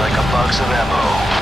like a box of ammo.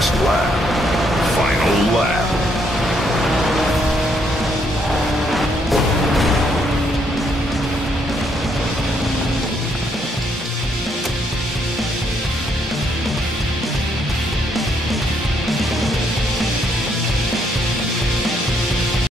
last laugh.